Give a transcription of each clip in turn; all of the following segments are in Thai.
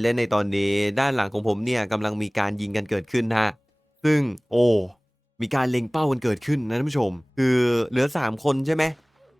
และในตอนนี้ด้านหลังของผมเนี่ยกำลังมีการยิงกันเกิดขึ้นนะฮะซึ่งโอ้มีการเล็งเป้ากันเกิดขึ้นนะท่านผู้ชม คือเหลือ 3 คนใช่ไหม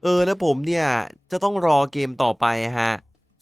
เออแล้วผมเนี่ยจะต้องรอเกมต่อไปฮะ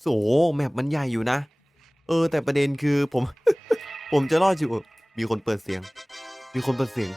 โสแมปมันใหญ่อยู่นะ เออ แต่ประเด็นคือผม ผมจะรอดอยู่มีคนเปิดเสียง มีคนเปิดเสียง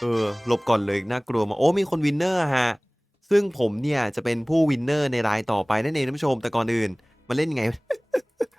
เออหลบก่อนเลยน่ากลัวมาโอ้มีคนวินเนอร์ฮะซึ่งผมเนี่ยจะเป็นผู้วินเนอร์ในรายต่อไปนั่นเองท่านผู้ชมแต่ก่อนอื่นมันเล่นยังไง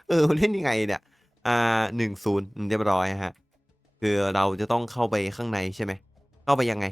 เออเล่นยังไงเนี่ยอ่าหนึ่งศูนย์เรียบร้อยฮะคือเราจะต้องเข้าไปข้างในใช่ไหมเข้าไปยังไง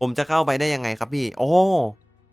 ผมจะเข้าไปได้ยังไงครับพี่โอ้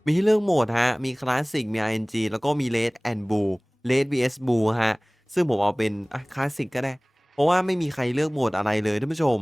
มีให้เลือกโหมดฮะ มีคลาสสิก มี RNG แล้วก็มี Red and Blue Red vs Blue ฮะ ซึ่งผมเอาเป็นคลาสสิกก็ได้ เพราะว่าไม่มีใครเลือกโหมดอะไรเลยท่านผู้ชม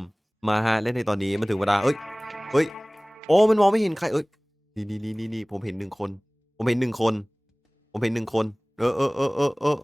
มาฮะ เล่นในตอนนี้มาถึงเวลา เอ้ยเฮ้ย โอ้ มันมองไม่เห็นใคร เอ้ย นี่นี่นี่นี่ผมเห็นหนึ่งคน ผมเห็นหนึ่งคน ผมเห็นหนึ่งคน เออเออเออเออ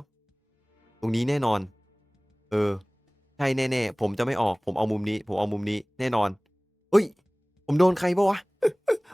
ตรงนี้แน่นอน เออ ใช่แน่ๆ ผมจะไม่ออก ผมเอามุมนี้ ผมเอามุมนี้แน่นอนเฮ้ย ผมโดนใครปะวะ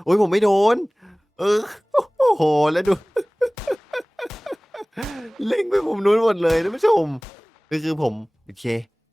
โอ้ยผมไม่โดน เออ โอ้โห แล้วดู เล็งไปมุมนู้นหมดเลยท่นผู้ชมก็คือผมโอเค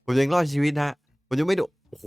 ผมยังรอดชีวิตนะ ผมยังไม่โดน โอ้โห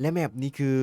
และแมปนี้คือ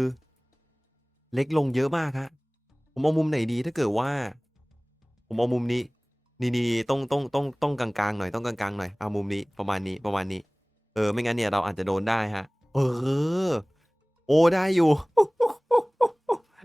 เล็กลงเยอะมากฮะ ผมเอามุมไหนดีถ้าเกิดว่า ผมเอามุมนี้ นี่นี่ต้องต้องต้องต้องกลางๆหน่อยต้องกลางๆหน่อยเอามุมนี้ประมาณนี้ประมาณนี้ เออไม่งั้นเนี่ยเราอาจจะโดนได้ฮะ เออ โอ้ได้อยู่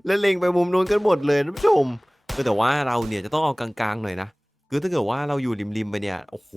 แล้วเล็งไปมุมนู้นกันหมดเลยท่านผู้ชมเออแต่ว่าเราเนี่ยจะต้องเอากลางๆหน่อยนะคือถ้าเกิดว่าเราอยู่ริมๆไปเนี่ยโอ้โห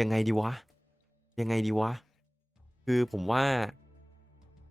ยังไงดีวะ ยังไงดีวะ คือผมว่า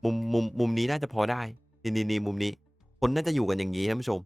มุมมุมมุมนี้น่าจะพอได้นี่นี่นี่มุมนี้ คนน่าจะอยู่กันอย่างนี้ท่านผู้ชม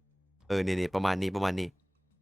เออเนี่ยเนี่ยประมาณนี้ประมาณนี้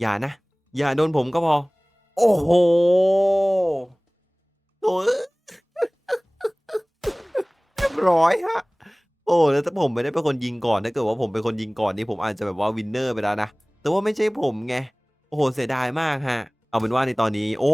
อย่านะ อย่าโดนผมก็พอ โอ้โหโอ้ยเรียบร้อยฮะ โอ้แล้วถ้าผมไม่ได้เป็นคนยิงก่อนถ้าเกิดว่าผมเป็นคนยิงก่อนนี่ผมอาจจะแบบว่าวินเนอร์ไปแล้วนะ แต่ว่าไม่ใช่ผมไง โอ้โหเสียดายมากฮะ เอาเป็นว่าในตอนนี้ โอ้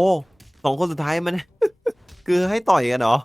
สองคนสุดท้ายมัน คือให้ต่อยกันเหรอ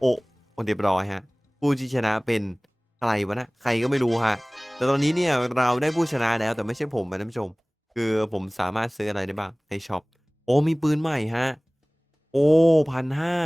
โอ้โอ้เรียบร้อยฮะ ผู้ที่ชนะเป็นใครวะนะ ใครก็ไม่รู้ฮะ แต่ตอนนี้เนี่ยเราได้ผู้ชนะแล้วแต่ไม่ใช่ผมนะท่านผู้ชม คือผมสามารถซื้ออะไรได้บ้างในช็อป โอ้ มีปืนใหม่ฮะ โอ้พันห้า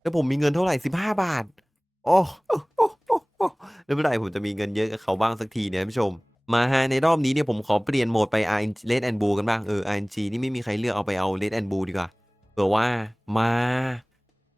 แล้วผมมีเงินเท่าไหร่สิบห้าบาท โอ้แล้วเมื่อไหร่ผมจะมีเงินเยอะกับเขาบ้างสักทีเนี่ยท่านผู้ชม มาฮะในรอบนี้เนี่ยผมขอเปลี่ยนโหมดไป RNG Red and Blue กันบ้าง เออ RNG นี่ไม่มีใครเลือกเอาไปเอา Red and Blue ดีกว่าเผื่อว่ามา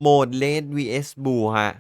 โหมด Red vs Blue ฮะ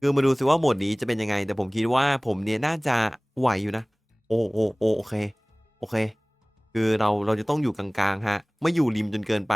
คือมาดูซิว่าโหมดนี้จะเป็นยังไง แต่ผมคิดว่าผมเนี่ยน่าจะไหวอยู่นะ โอ้โอ้โอ้โอเค โอเค คือเราเราจะต้องอยู่กลางๆฮะ ไม่อยู่ริมจนเกินไป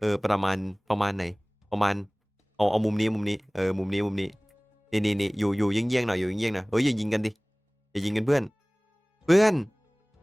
เออประมาณประมาณไหน ประมาณเอาเอามุมนี้มุมนี้เออมุมนี้มุมนี้นี่นี่นี่อยู่อยู่เยี่ยงๆหน่อยอยู่เยี่ยงๆหน่อยเฮ้ยอย่ายิงกันดิอย่ายิงกันเพื่อน เพื่อน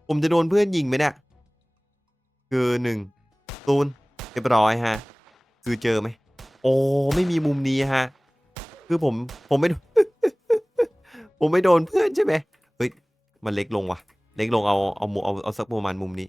ผมจะโดนเพื่อนยิงไหมเนี่ยคือหนึ่งศูนเรียบร้อยฮะ คือเจอไหมโอ้ไม่มีมุมนี้ฮะ คือผมผมไม่ผมไม่โดนเพื่อนใช่ไหมเฮ้ยมันเล็กลงว่ะ เล็กลงเอาเอามุมเอาเอาสักประมาณมุมนี้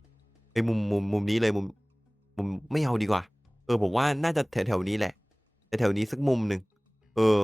ไอ้มุมมุมมุมนี้เลยมุมมุมไม่เอาดีกว่า เออผมว่าน่าจะแถวแถวนี้แหละแต่แถวนี้สักมุมหนึ่งเออ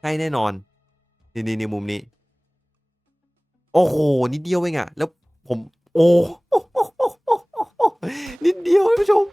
ใช่แน่นอนนี่นี่นี่มุมนี้ โอ้โหนิดเดียวเองอะแล้วผมโอ้นิดเดียวท่านผู้ชม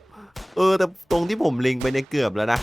เออ แต่ตรงที่ผมเล็งไปเนี่ยเกือบแล้วนะ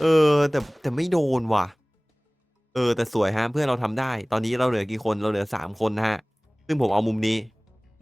เออ แต่แต่ไม่โดนว่ะ เออ แต่สวยฮะเพื่อนเราทำได้ ตอนนี้เราเหลือกี่คนเราเหลือสามคนนะฮะ ซึ่งผมเอามุมนี้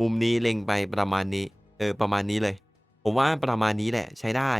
มุมนี้เล็งไปประมาณนี้ เออ ประมาณนี้เลย ผมว่าประมาณนี้แหละใช้ได้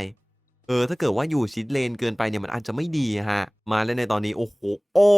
เออ ถ้าเกิดว่าอยู่ชิดเลนเกินไปเนี่ยมันอาจจะไม่ดีฮะ มาเล่นในตอนนี้ โอ้โห โอ้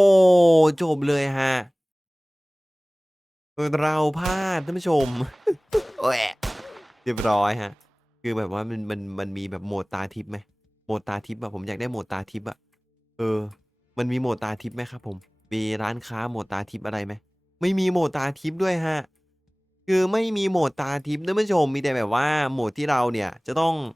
จบเลยฮะ เราพลาดท่านผู้ชมเรียบร้อยฮะ คือแบบว่ามันมันมันมีแบบโหมดตาทิพย์ไหมโหมดตาทิพย์อะผมอยากได้โหมดตาทิพย์อะเออ มันมีโหมดตาทิพย์ไหมครับผม มีร้านค้าโหมดตาทิพย์อะไรไหม ไม่มีโหมดตาทิพย์ด้วยฮะ คือไม่มีโหมดตาทิพย์ท่านผู้ชมมีแต่แบบว่าโหมดที่เราเนี่ยจะต้อง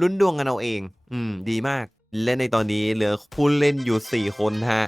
ลุ้นดวงกันเอาเอง อืม ดีมาก และในตอนนี้เหลือผู้เล่นอยู่สี่คนฮะ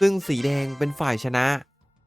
ซึ่งสีแดงเป็นฝ่ายชนะ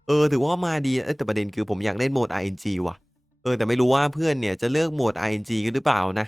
เออ ถือว่ามาดีเอ้แต่ประเด็นคือผมอยากเล่นโหมด RNG ว่ะ เออ แต่ไม่รู้ว่าเพื่อนเนี่ยจะเลือกโหมด RNG กันหรือเปล่านะ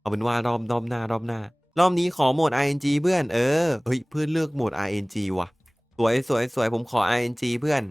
เอาเป็นว่ารอบรอบหน้ารอบหน้า รอบนี้ขอโหมด RNG เพื่อน เออ เฮ้ย เพื่อนเลือกโหมด RNG ว่ะ สวยสวยสวยผมขอ RNG เพื่อน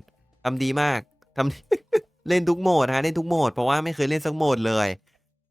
ทำดีมากทำ เล่นทุกโหมดฮะเล่นทุกโหมดเพราะว่าไม่เคยเล่นสักโหมดเลย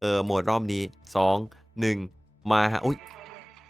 เออโหมดรอบนี้สองหนึ่งมาฮะอุ้ย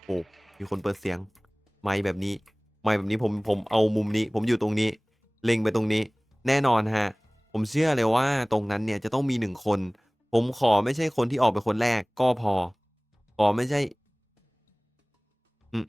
โอ้มีคนเปิดเสียง ไมค์แบบนี้ ไมค์แบบนี้ผมผมเอามุมนี้ ผมอยู่ตรงนี้ เล็งไปตรงนี้ แน่นอนฮะ ผมเชื่อเลยว่าตรงนั้นเนี่ยจะต้องมีหนึ่งคน ผมขอไม่ใช่คนที่ออกเป็นคนแรกก็พอ ขอไม่ใช่ อืม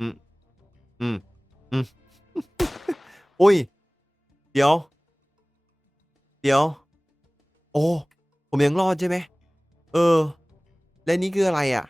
อืมอืมอืมอุ้ย เดี๋ยว เดี๋ยว โอ้ ผมยังรอดใช่ไหม เออ และนี่คืออะไรอะ่ะ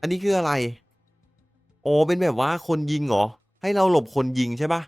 อันนี้คืออะไร โอ้เป็นแบบว่าคนยิงเหรอ ให้เราหลบคนยิงใช่ปะ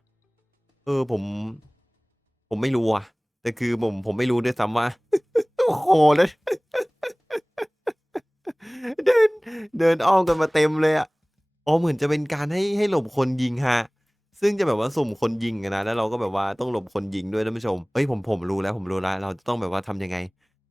เออผม ผมไม่รู้อะแต่คือผมผมไม่รู้ด้วยซ้ำว่า โอ้โหแล้วเดิน เดินอ้อมกันมาเต็มเลยอะอ๋อเหมือนจะเป็นการให้ให้หลบคนยิงฮะ ซึ่งจะแบบว่าสุ่มคนยิงอะนะ แล้วเราก็แบบว่าต้องหลบคนยิงด้วยท่านผู้ชม เอ้ย ผม ผมรู้แล้ว ผมรู้แล้ว เราจะต้องแบบว่าทำยังไง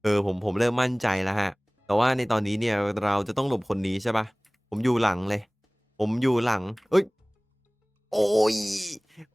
เออ ผม ผมเริ่มมั่นใจแล้วฮะ แต่ว่าในตอนนี้เนี่ย เราจะต้องหลบคนนี้ใช่ปะผมอยู่หลังเลย ผมอยู่หลัง เอ้ย โอ้ย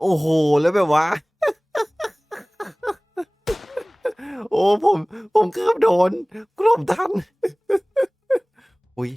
โอ้โห แล้วแบบว่า โอ้ ผม ผมเกือบโดนกลบทัน อุ้ย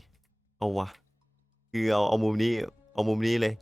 เอาวะ คือเอา เอามุมนี้ เอามุมนี้เลย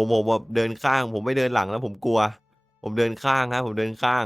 ผมผมแบบเดินข้าง ผมไม่เดินหลังแล้วผมกลัว ผมเดินข้างครับผมเดินข้าง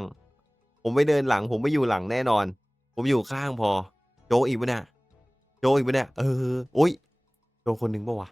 ผมไม่เดินหลัง ผมไม่อยู่หลังแน่นอน ผมอยู่ข้างพอ โจอีกปะเนี่ยโจอีกปะเนี่ยเออโอ้ยโจคนหนึ่งปะวะ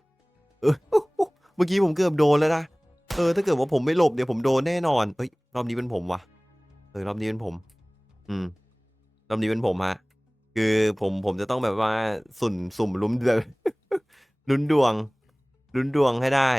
เออเมื่อกี้ผมเกือบโดนแล้วนะเออ ถ้าเกิดว่าผมไม่หลบเนี่ยผมโดนแน่นอนเอ้ยรอบนี้เป็นผมวะเออรอบนี้เป็นผม อืมรอบนี้เป็นผมฮะคือผมผมจะต้องแบบว่าสุ่นสุ่มลุ้มเดือลุ้นดวง ลุ้นดวงให้ได้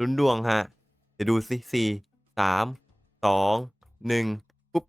ลุ้นดวงฮะ เดี๋ยวดูสิสี่สามสองหนึ่งปุ๊บ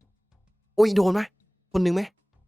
โอ้ยโดนไหมคนหนึ่งไหม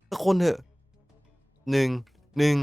สักคนเถอะหนึ่งหนึ่ง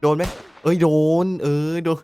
โดนไหมเอ้ยโดน เออโดน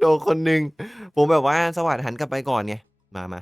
โดนคนหนึ่งผมแบบว่าสวัสดหันกลับไปก่อนไงมามา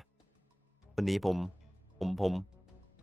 คนนี้ผม ผมผม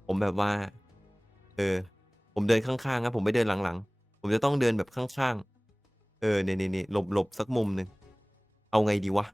ผมแบบว่า เออ ผมเดินข้างๆครับผมไม่เดินหลังๆ ผมจะต้องเดินแบบข้างๆ เออเนี่นี่นี่หลบหลบสักมุมหนึ่ง เอาไงดีวะ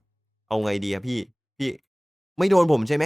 เอาไงดีอะพี่ พี่ ไม่โดนผมใช่ไหม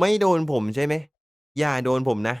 ไม่โดนผมใช่ไหม อย่าโดนผมนะ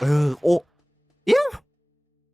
เออ โอ้เดี๋ยว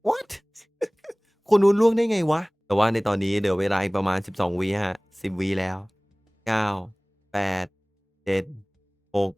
what คนนู้นล่วงได้ไงวะ แต่ว่าในตอนนี้เหลือเวลาอีกประมาณ 12วิฮะ 10วิแล้ว 9 8 7 6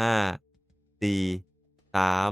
5 4 3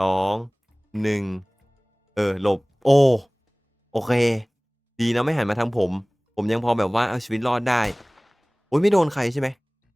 2 1 เออ หลบ โอ้ โอเค ดีนะไม่หันมาทางผม ผมยังพอแบบว่าเอาชีวิตรอดได้โอ้ยไม่โดนใครใช่ไหม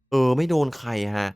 เออ ไม่โดนใครฮะ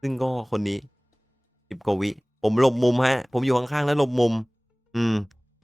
ซึ่งก็คนนี้สิบกวิ ผมหลบมุมฮะ ผมอยู่ข้างๆแล้วหลบมุม อืม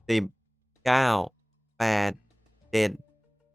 สิบเก้าแปดเจ็ด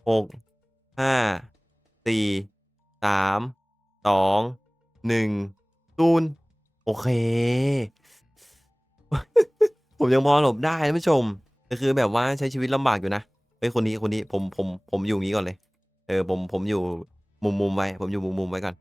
หกห้าสี่สามสองหนึ่งศูนย์โอเค ผมยังพอหลบได้ท่านผู้ชมก็คือแบบว่าใช้ชีวิตลำบากอยู่นะ ฮ้ยคนนี้คนนี้ผมผมผมอยู่งี้ก่อนเลย เออผมผมอยู่มุมมุมไว้ ผมอยู่มุมมุมไว้ก่อน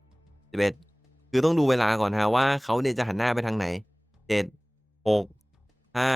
สิบเอ็ดคือต้องดูเวลาก่อนฮะว่าเขาเนี่ยจะหันหน้าไปทางไหนเจ็ดหกห้า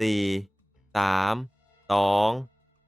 สี่สามสอง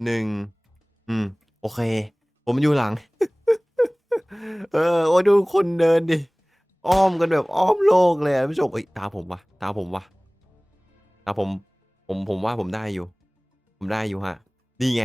หนึ่งอืม โอเค ผมอยู่หลัง เออ โอ้ดูคนเดินดิ อ้อมกันแบบอ้อมโลกเลยอะท่านผู้ชมเอ้ยตาผมวะตาผมวะตาผม ผมผมว่าผมได้อยู่ ผมได้อยู่ฮะ นี่ไง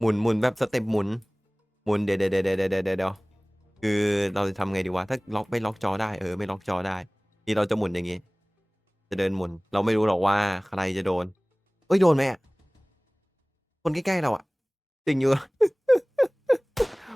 หมุนหมุนแบบสเต็ปหมุน หมุนเดี๋ยวเดี๋ยวเดี๋ยวเดี๋ยวเดี๋ยวเดี๋ยวคือเราจะทำไงดีวะ ถ้าล็อกไม่ล็อกจอได้เออไม่ล็อกจอได้นี่เราจะหมุนอย่างงี้ จะเดินหมุน เราไม่รู้หรอกว่าใครจะโดน เอ้ยโดนไหมอะคนใกล้ๆเราอะจริงอยู่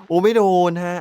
โอ้ไม่โดนฮะ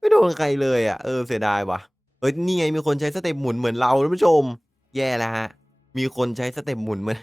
ไม่โดนใครเลยอะเออเสียดายว่ะเอ้ยนี่ไงมีคนใช้สเต็ปหมุนเหมือนเราท่านผู้ชม แย่แล้วฮะ มีคนใช้สเต็ปหมุนเหมือน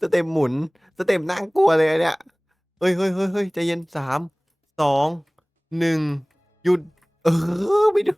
สเต็ปหมุน สเต็ปน่ากลัวเลยเนี่ยเฮ้ยเฮ้ยเฮ้ยเฮ้ยใจเย็นสามสองหนึ่งหยุด เออไม่ดู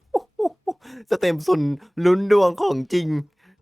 สเต็ปสุนลุ้นดวงของจริง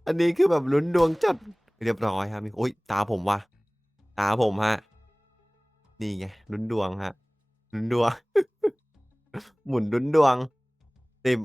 อันนี้คือแบบลุ้นดวงจัดเรียบร้อยครับมีโอ้ยตาผมว่ะตาผมฮะ นี่ไงลุ้นดวงฮะลุ้นดวง หมุนลุ้นดวงสิบ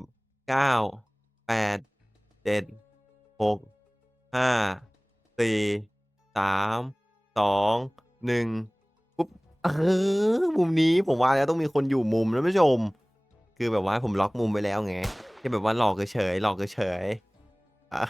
เก้าแปดเจ็ดหกห้าสี่ สามสองหนึ่งปุ๊บเออมุมนี้ผมว่าแล้วต้องมีคนอยู่มุมนะผู้ชม คือแบบว่าผมล็อกมุมไปแล้วไงแค่แบบว่าหลอกเฉยหลอกเฉยๆอะ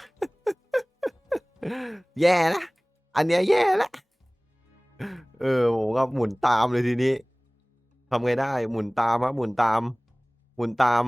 แย่นะอันเนี้ยแย่ล้วเออผมก็หมุนตามเลยทีนี้ทำไงได้หมุนตามครับหมุนตาม หมุนตาม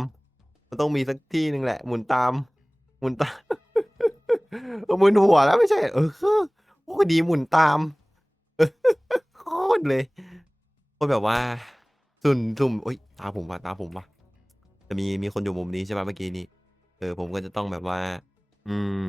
มันต้องมีสักที่หนึ่งแหละ หมุนตาม หมุนตามเออหมุนหัวแล้วไม่ใช่ เออ โอ้ดีหมุนตามโคตรเลยโคตรแบบว่า สุ่มสุ่มโอ๊ยตาผมว่ะตาผมว่ะจะมีมีคนอยู่มุมนี้ใช่ไหมเมื่อกี้นี้เออผมก็จะต้องแบบว่า อืม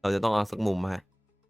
เราจะต้องเอาสักมุมฮะ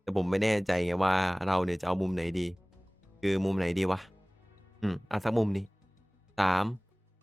แต่ผมไม่แน่ใจไงว่าเราเนี่ยจะเอามุมไหนดี คือมุมไหนดีวะอืมอะสักมุมนี้สาม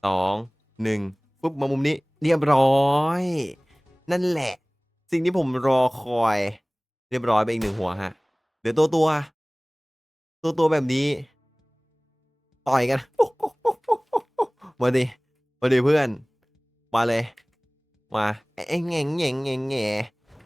สองหนึ่งปุ๊บมามุมนี้ เรียบร้อย นั่นแหละ สิ่งที่ผมรอคอย เรียบร้อยไปอีกหนึ่งหัวฮะเหลือตัวตัว ตัวตัวแบบนี้ ต่อยกันมาดิมาดิเพื่อน มาเลย มาเอ๊ะแง่งแง่งแง่งแง่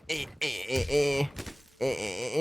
เอ๊ะเอ๊ะเอ๊ะเอ๊ะเอ๊ะเอ๊ะเอ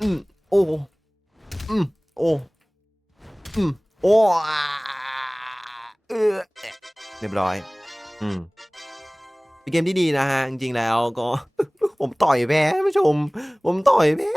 อืมโอ้อืมโอ้อืมโอ้เออเรียบร้อย อืมเป็นเกมที่ดีนะฮะ จริงๆแล้วก็ ผมต่อยแพ้ท่านผู้ชม ผมต่อยแพ้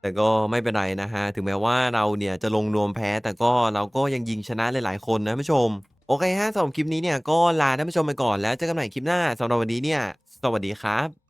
แต่ก็ไม่เป็นไรนะฮะ ถึงแม้ว่าเราเนี่ยจะลงนวมแพ้ แต่ก็เราก็ยังยิงชนะหลายๆคนนะท่านผู้ชม โอเคฮะสำหรับคลิปนี้เนี่ยก็ลาท่านผู้ชมไปก่อนแล้วเจอกันใหม่คลิปหน้าสำหรับวันนี้เนี่ย สวัสดีครับ